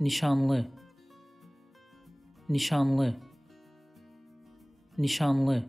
nişanlı. Nişanlı. Nişanlı.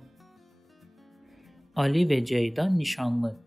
Ali ve Ceyda nişanlı.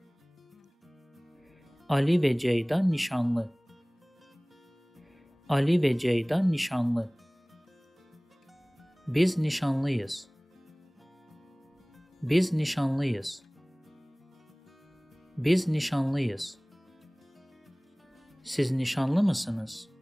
Ali ve Ceyda nişanlı. Ali ve Ceyda nişanlı. Biz nişanlıyız. Biz nişanlıyız. Biz nişanlıyız. Siz nişanlı mısınız?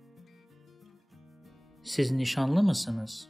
Siz nişanlı mısınız?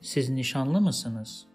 Siz nişanlı mısınız?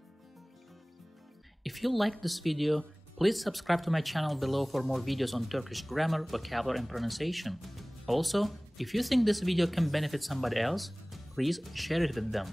If you like this video, please subscribe to my channel below for more videos on Turkish grammar, vocabulary and pronunciation. Also, if you think this video can benefit somebody else, please share it with them.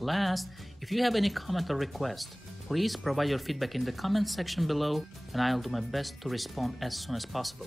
Last, if you have any comment or request, please provide your feedback in the comment section below and I'll do my best to respond as soon as possible.